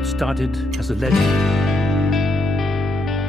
It started as a legend,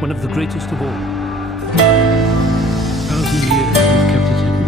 one of the greatest of all. Thousand years we've kept it hidden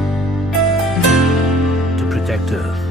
to protect Earth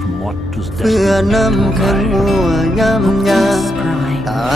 from what was เพื่อ destined น้ำขันหัวยำยาต่า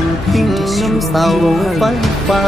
งพิงน้ำเสาไฟฟ้า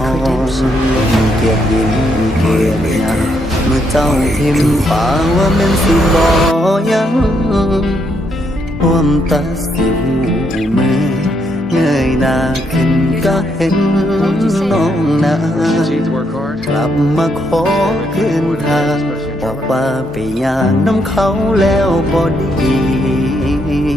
อ่อนเกียดดินเกียดยาเมื่อเจ้าทิมป่าว่าเป็นสิบ่ยั งห่วมตาสิวมือเงยหน้าขึ้นก็เห็นน้องนา Continue to work hard. กลับมาขอคืนทางบอกว่าไปย่างน้ำเขาแล้วบ่ดี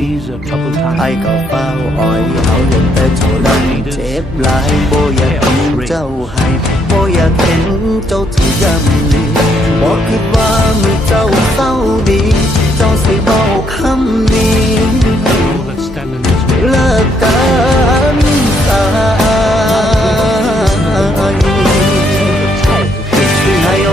These are troubled ไอ้ times. ก็เฝ้าอ้อยเอาเห็นแต่เจ้าดังเจ็บหลายบ่อยากเห็นเจ้าให้บ่อยากเห็นเจ้าถูกย่ำ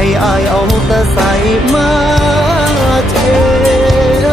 ให้อายเอาแต่ใส่มาเช็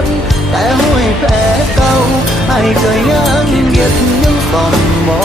ดแต่ห้วยแผลเก่าไอ้ก็ยังเย็ดยังซ่อมบ่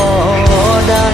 ได้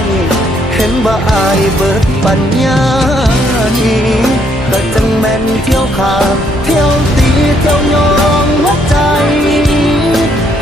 เห็นว่าอายเบิดปัญญานี้ก็จังแม่นเที่ยวขาเที่ยวตีเที่ยวยองหัวใจ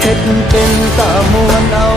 เฮ็ดเป็นตามวนเอา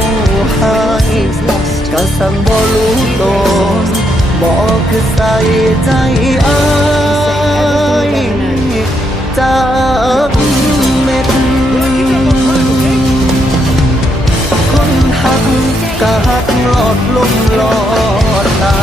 ให้ก็สั่งบ่รู้ตนบ่ คือใส่ใจอายจากเม็ดคนหักกะหักหลอดลมหลอดตา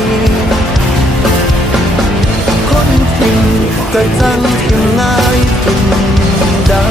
ยคนทิ้งก็จังทิ้งง่ายทิ้งได้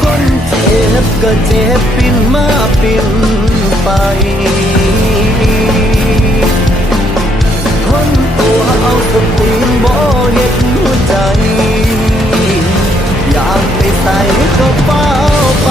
คนเจ็บก็เจ็บปินมาปิน ไปคนตัวเอาสตีนบ่เห็ดหัวใจ อยากไปใส่ก็เป้าไป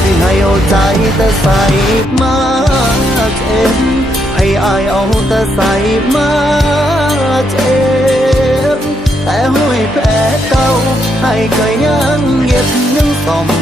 สิให้เอาใจแต่ใส่มาเช็ดให้อายเอาแต่ใส่มาเช็ดแต่ห้วยแผลเก่าให้เย็บยั งซ่อมบ่